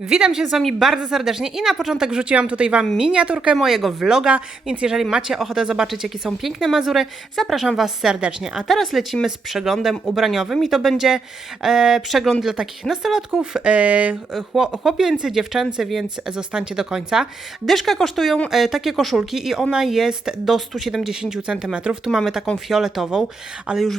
Witam się z Wami bardzo serdecznie i na początek wrzuciłam tutaj Wam miniaturkę mojego vloga, więc jeżeli macie ochotę zobaczyć jakie są piękne Mazury, zapraszam Was serdecznie. A teraz lecimy z przeglądem ubraniowym i to będzie e, przegląd dla takich nastolatków, e, chło- chłopięcy, dziewczęcy, więc zostańcie do końca. Dyszkę kosztują e, takie koszulki i ona jest do 170 cm. Tu mamy taką fioletową, ale już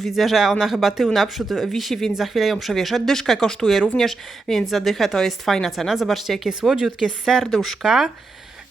widzę, że ona chyba tył naprzód wisi, więc za chwilę ją przewieszę. Dyszkę kosztuje również, więc za dychę to jest fajna cena. Zobaczcie, jakie słodziutkie serduszka.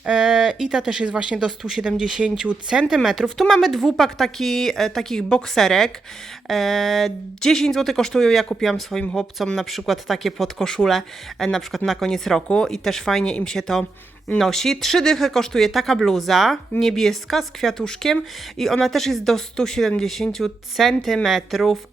E, I ta też jest właśnie do 170 cm. Tu mamy dwupak taki, e, takich bokserek. E, 10 zł kosztują. Ja kupiłam swoim chłopcom na przykład takie podkoszule, e, na przykład na koniec roku i też fajnie im się to nosi. Trzy dychy kosztuje taka bluza niebieska z kwiatuszkiem i ona też jest do 170 cm.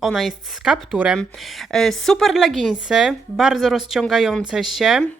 Ona jest z kapturem. E, Super leginsy, bardzo rozciągające się.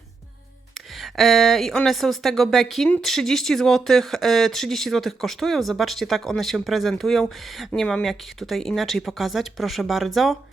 E, I one są z tego bekin. 30 zł, 30 zł kosztują. Zobaczcie, tak one się prezentują. Nie mam jakich tutaj inaczej pokazać. Proszę bardzo.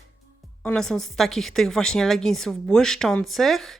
One są z takich tych właśnie leginsów błyszczących.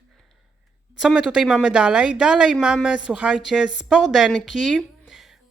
Co my tutaj mamy dalej? Dalej mamy, słuchajcie, spodenki.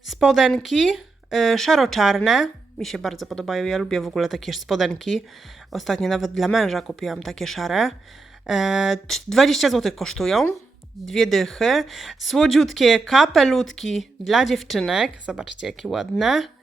Spodenki y, szaro-czarne. Mi się bardzo podobają. Ja lubię w ogóle takie spodenki. Ostatnio nawet dla męża kupiłam takie szare. Cz- 20 zł kosztują. Dwie dychy. Słodziutkie kapelutki dla dziewczynek. Zobaczcie, jakie ładne.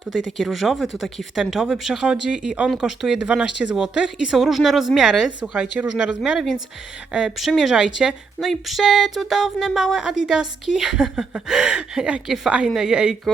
Tutaj taki różowy, tu taki wtęczowy przechodzi i on kosztuje 12 zł i są różne rozmiary, słuchajcie, różne rozmiary, więc e, przymierzajcie. No i przecudowne małe adidaski. Jakie fajne, jejku.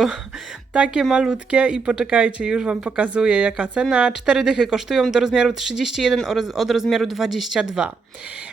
Takie malutkie i poczekajcie, już Wam pokazuję jaka cena. Cztery dychy kosztują do rozmiaru 31 oraz- od rozmiaru 22.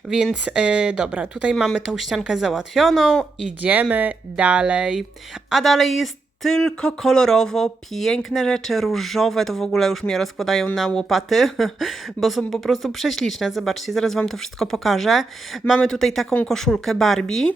Więc e, dobra, tutaj mamy tą ściankę załatwioną, idziemy dalej. A dalej jest tylko kolorowo, piękne rzeczy, różowe, to w ogóle już mnie rozkładają na łopaty, bo są po prostu prześliczne. Zobaczcie, zaraz Wam to wszystko pokażę. Mamy tutaj taką koszulkę Barbie.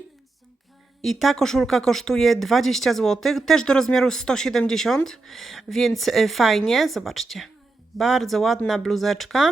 I ta koszulka kosztuje 20 zł, też do rozmiaru 170, więc y, fajnie. Zobaczcie. Bardzo ładna bluzeczka.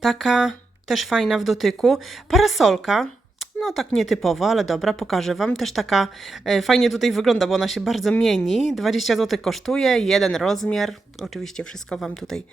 Taka też fajna w dotyku. Parasolka. No tak nietypowo, ale dobra, pokażę Wam. Też taka e, fajnie tutaj wygląda, bo ona się bardzo mieni. 20 zł kosztuje, jeden rozmiar. Oczywiście wszystko Wam tutaj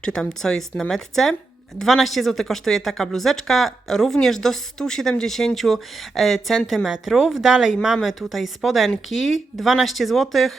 czytam, co jest na metce. 12 zł kosztuje taka bluzeczka, również do 170 cm. Dalej mamy tutaj spodenki, 12 zł.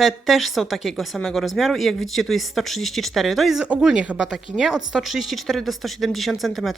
Te też są takiego samego rozmiaru i jak widzicie tu jest 134. To jest ogólnie chyba taki, nie? Od 134 do 170 cm.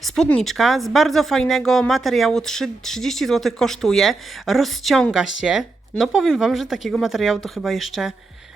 Spódniczka z bardzo fajnego materiału, trzy- 30 zł kosztuje. Rozciąga się. No powiem Wam, że takiego materiału to chyba jeszcze,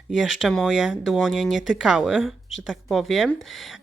jeszcze moje dłonie nie tykały, że tak powiem.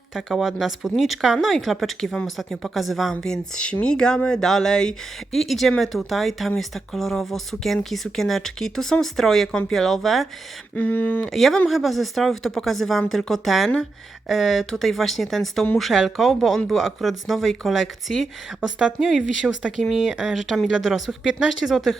Taka ładna spódniczka, no i klapeczki Wam ostatnio pokazywałam, więc śmigamy dalej i idziemy tutaj. Tam jest tak kolorowo, sukienki, sukieneczki. Tu są stroje kąpielowe. Mm, Ja Wam chyba ze strojów to pokazywałam tylko ten. E, Tutaj właśnie ten z tą muszelką, bo on był akurat z nowej kolekcji ostatnio i wisiał z takimi e, rzeczami dla dorosłych. 15 zł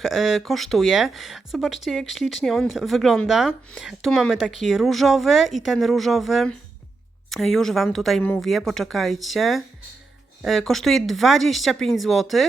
kosztuje. Zobaczcie, jak ślicznie on wygląda. Tu mamy taki różowy i ten różowy. Już Wam tutaj mówię, poczekajcie. E, Kosztuje 25 zł.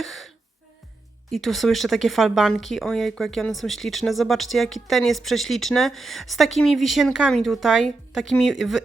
I tu są jeszcze takie falbanki. Ojejku, jakie one są śliczne. Zobaczcie, jaki ten jest prześliczny. Z takimi wisienkami tutaj. Takimi w, y,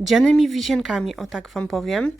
dzianymi wisienkami, o tak Wam powiem.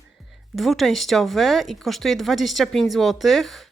Dwuczęściowy i kosztuje 25 złotych.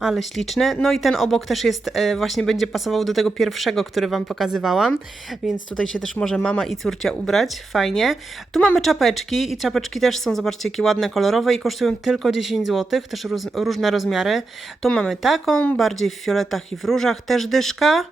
Ale śliczny. No i ten obok też jest, e, właśnie będzie pasował do tego pierwszego, który Wam pokazywałam, więc tutaj się też może mama i córcia ubrać, fajnie. Tu mamy czapeczki i czapeczki też są, zobaczcie, jakie ładne, kolorowe i kosztują tylko 10 zł, też róz, różne rozmiary. Tu mamy taką, bardziej w fioletach i w różach, też dyszka.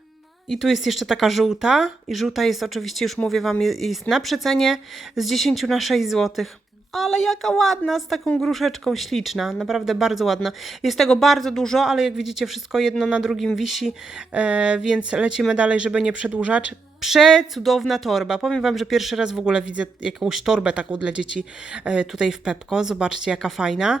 I tu jest jeszcze taka żółta i żółta jest oczywiście, już mówię Wam, je- jest na przecenie z 10 na 6 zł. Ale jaka ładna, z taką gruszeczką śliczna, naprawdę bardzo ładna. Jest tego bardzo dużo, ale jak widzicie wszystko jedno na drugim wisi, e, więc lecimy dalej, żeby nie przedłużać. Przecudowna torba. Powiem Wam, że pierwszy raz w ogóle widzę jakąś torbę taką dla dzieci e, tutaj w Pepko. Zobaczcie, jaka fajna.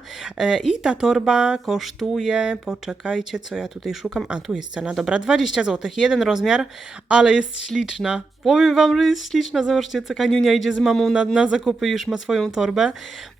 E, I ta torba kosztuje, poczekajcie, co ja tutaj szukam. A, tu jest cena, dobra, 20 zł. Jeden rozmiar, ale jest śliczna. Powiem Wam, że jest śliczna. Zobaczcie, co Kaniunia idzie z mamą na, na zakupy, już ma swoją torbę.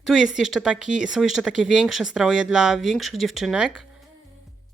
Tu jest jeszcze taki, są jeszcze takie większe stroje dla większych dziewczynek.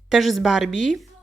Też z Barbie.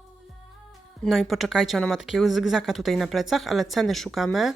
No i poczekajcie, ona ma takiego zygzaka tutaj na plecach, ale ceny szukamy.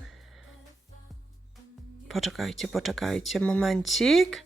Poczekajcie, poczekajcie, momencik.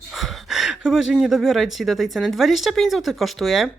Chyba się nie dobiorę dzisiaj do tej ceny. 25 zł kosztuje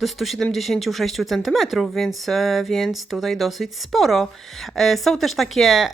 do 176 cm, więc, e, więc tutaj dosyć sporo. E, Są też takie,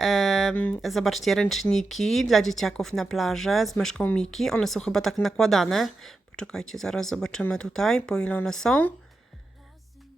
zobaczcie, ręczniki dla dzieciaków na plażę z myszką Miki. One są chyba tak nakładane. Poczekajcie, zaraz zobaczymy tutaj, po ile one są.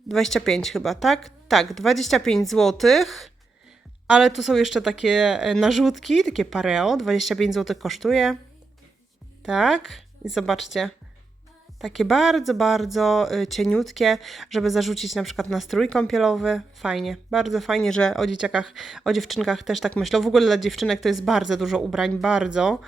25 chyba, tak? Tak, 25 zł. Ale tu są jeszcze takie e, narzutki, takie pareo. 25 zł kosztuje. Tak? I zobaczcie. Takie bardzo, bardzo y, cieniutkie, żeby zarzucić na przykład na strój kąpielowy. Fajnie. Bardzo fajnie, że o dzieciakach, o dziewczynkach też tak myślą. W ogóle dla dziewczynek to jest bardzo dużo ubrań, bardzo.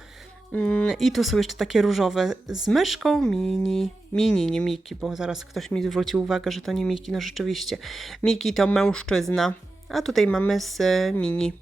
Mm, I tu są jeszcze takie różowe z myszką mini. Mini, nie Miki, bo zaraz ktoś mi zwrócił uwagę, że to nie Miki. No rzeczywiście. Miki to mężczyzna. A tutaj mamy z y, mini.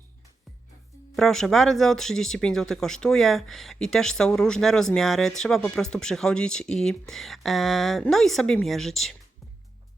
Proszę bardzo, 35 zł kosztuje i też są różne rozmiary. Trzeba po prostu przychodzić i e, no i sobie mierzyć.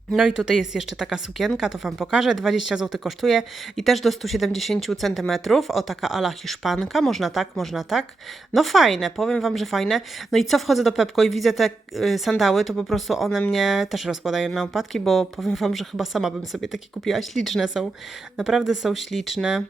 No i tutaj jest jeszcze taka sukienka, to Wam pokażę, 20 zł kosztuje i też do 170 cm, o taka ala hiszpanka, można tak, można tak. No fajne, powiem Wam, że fajne. No i co wchodzę do Pepko i widzę te y, sandały, to po prostu one mnie też rozkładają na opadki, bo powiem Wam, że chyba sama bym sobie takie kupiła. Śliczne są, naprawdę są śliczne.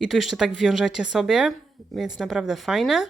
I tu jeszcze tak wiążecie sobie, więc naprawdę fajne.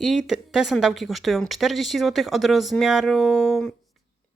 I te, te sandałki kosztują 40 zł od rozmiaru.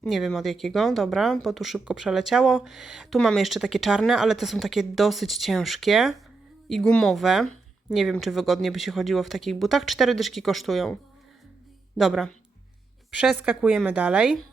Nie wiem od jakiego, dobra, bo tu szybko przeleciało. Tu mamy jeszcze takie czarne, ale te są takie dosyć ciężkie i gumowe. Nie wiem, czy wygodnie by się chodziło w takich butach. Cztery dyszki kosztują. Dobra. Przeskakujemy dalej.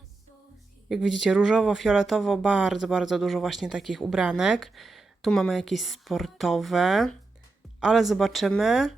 Jak widzicie, różowo, fioletowo, bardzo, bardzo dużo właśnie takich ubranek. Tu mamy jakieś sportowe, ale zobaczymy.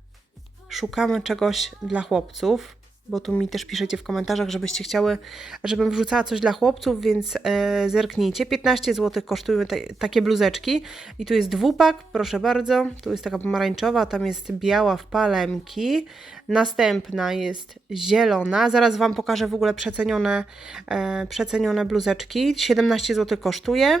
Szukamy czegoś dla chłopców, bo tu mi też piszecie w komentarzach, żebyście chciały, żebym wrzucała coś dla chłopców, więc e, zerknijcie. 15 zł kosztują te, takie bluzeczki i tu jest dwupak, proszę bardzo. Tu jest taka pomarańczowa, tam jest biała w palemki. Następna jest zielona. Zaraz Wam pokażę w ogóle przecenione, e, przecenione bluzeczki. 17 zł kosztuje.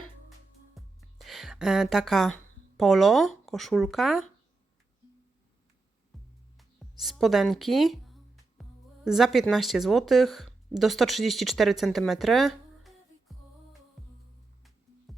E, taka polo, koszulka, spodenki za 15 zł do 134 cm.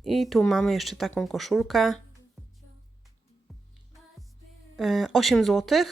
I tu mamy jeszcze taką koszulkę. E, 8 zł.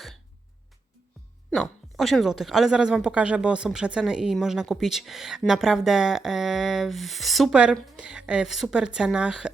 No, 8 zł, ale zaraz Wam pokażę, bo są przeceny i można kupić naprawdę e, w super, e, w super cenach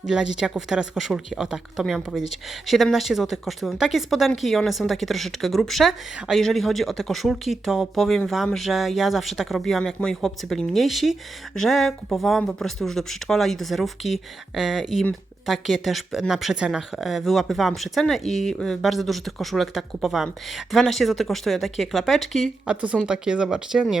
dla dzieciaków teraz koszulki. O tak, to miałam powiedzieć. 17 zł kosztują takie spodenki i one są takie troszeczkę grubsze, a jeżeli chodzi o te koszulki, to powiem Wam, że ja zawsze tak robiłam, jak moi chłopcy byli mniejsi, że kupowałam po prostu już do przedszkola i do zerówki e, im takie też na przecenach. e, Wyłapywałam przecenę i e, bardzo dużo tych koszulek tak kupowałam. 12 zł kosztują takie klapeczki, a tu są takie, zobaczcie, nie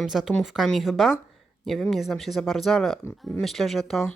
wiem, za tumówkami chyba. Nie wiem, nie znam się za bardzo, ale myślę, że to,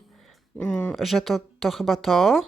że to, to chyba to.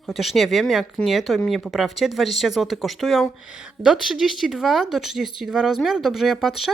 Chociaż nie wiem, jak nie, to mnie poprawcie. 20 zł kosztują do 32, do 32 rozmiar, dobrze ja patrzę.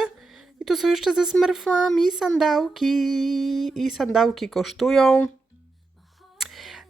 I tu są jeszcze ze smurfami sandałki. I sandałki kosztują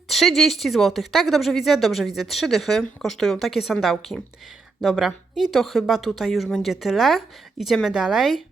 30 zł. Tak, dobrze widzę? Dobrze widzę. Trzy dychy kosztują takie sandałki. Dobra, i to chyba tutaj już będzie tyle. Idziemy dalej.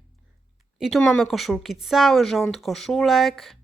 I tu mamy koszulki, cały rząd koszulek.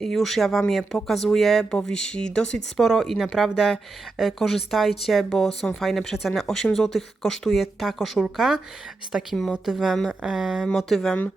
Już ja Wam je pokazuję, bo wisi dosyć sporo i naprawdę e, korzystajcie, bo są fajne przeceny. 8 zł kosztuje ta koszulka z takim motywem, e, motywem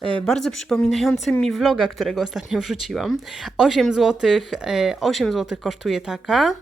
e, bardzo przypominającym mi vloga, którego ostatnio wrzuciłam. 8 zł, e, 8 zł kosztuje taka.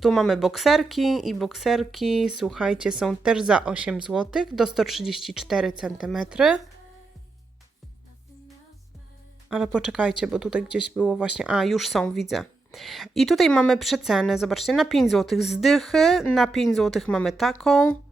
Tu mamy bokserki i bokserki, słuchajcie, są też za 8 zł do 134 cm. Ale poczekajcie, bo tutaj gdzieś było właśnie. A, już są, widzę. I tutaj mamy przecenę. Zobaczcie, na 5 zł zdychy, na 5 zł mamy taką.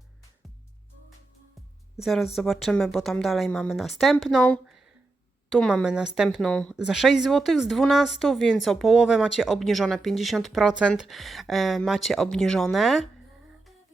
Zaraz zobaczymy, bo tam dalej mamy następną. Tu mamy następną za 6 zł z 12, więc o połowę macie obniżone, 50% e, macie obniżone.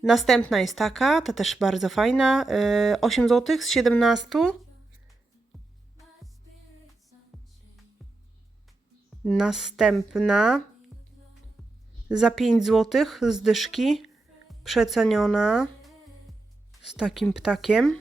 Następna jest taka, ta też bardzo fajna, e, 8 zł z 17. Następna za 5 zł z dyszki, przeceniona z takim ptakiem.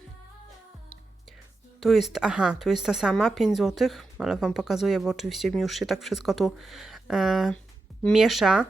Tu jest, aha, tu jest ta sama, 5 zł, ale Wam pokazuję, bo oczywiście mi już się tak wszystko tu e, miesza.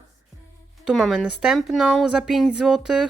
Tu mamy następną za 5 zł.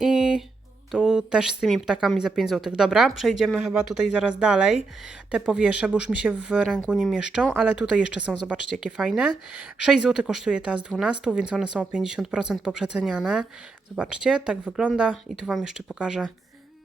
I tu też z tymi ptakami za 5 zł. Dobra, przejdziemy chyba tutaj zaraz dalej. Te powieszę, bo już mi się w ręku nie mieszczą, ale tutaj jeszcze są, zobaczcie jakie fajne. 6 zł kosztuje ta z 12, więc one są o 50% poprzeceniane. Zobaczcie, tak wygląda i tu Wam jeszcze pokażę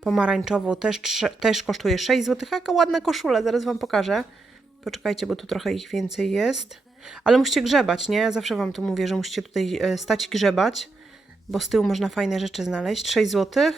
pomarańczową, też, też kosztuje 6 zł. Jaka ładna koszula, zaraz Wam pokażę. Poczekajcie, bo tu trochę ich więcej jest. Ale musicie grzebać, nie? Ja zawsze Wam tu mówię, że musicie tutaj e, stać i grzebać, bo z tyłu można fajne rzeczy znaleźć. 6 zł.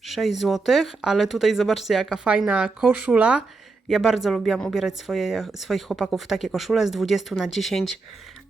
6 zł, ale tutaj zobaczcie jaka fajna koszula. Ja bardzo lubiłam ubierać swoje, swoich chłopaków w takie koszule z 20 na 10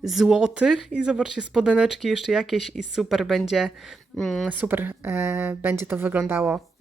złotych i zobaczcie spodeneczki jeszcze jakieś i super będzie mm, super e, będzie to wyglądało.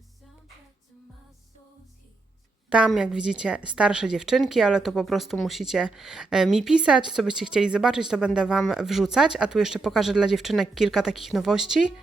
Tam, jak widzicie, starsze dziewczynki, ale to po prostu musicie e, mi pisać, co byście chcieli zobaczyć, to będę Wam wrzucać. A tu jeszcze pokażę dla dziewczynek kilka takich nowości.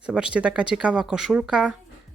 Zobaczcie, taka ciekawa koszulka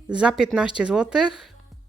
za 15 zł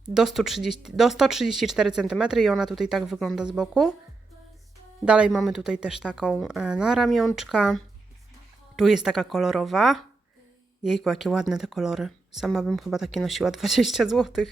do, 130, do 134 cm i ona tutaj tak wygląda z boku. Dalej mamy tutaj też taką e, na ramionczka. Tu jest taka kolorowa. Jejku, jakie ładne te kolory. Sama bym chyba takie nosiła 20 zł.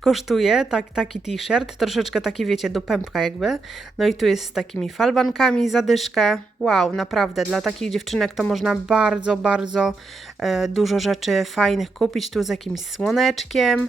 Kosztuje tak, taki t-shirt, troszeczkę taki wiecie, do pępka jakby. No i tu jest z takimi falbankami zadyszkę. Wow, naprawdę, dla takich dziewczynek to można bardzo, bardzo e, dużo rzeczy fajnych kupić. Tu z jakimś słoneczkiem.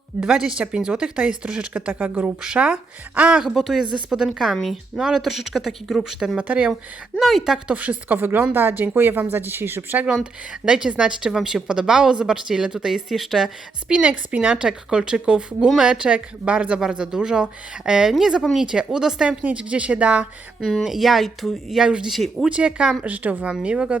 25 zł, ta jest troszeczkę taka grubsza. Ach, bo tu jest ze spodenkami. No ale troszeczkę taki grubszy ten materiał. No i tak to wszystko wygląda. Dziękuję Wam za dzisiejszy przegląd. Dajcie znać, czy Wam się podobało. Zobaczcie, ile tutaj jest jeszcze spinek, spinaczek, kolczyków, gumeczek. Bardzo, bardzo dużo. E, nie zapomnijcie udostępnić, gdzie się da. Mm, Ja, tu, ja już dzisiaj uciekam. Życzę Wam miłego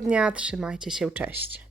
dnia. Trzymajcie się. Cześć.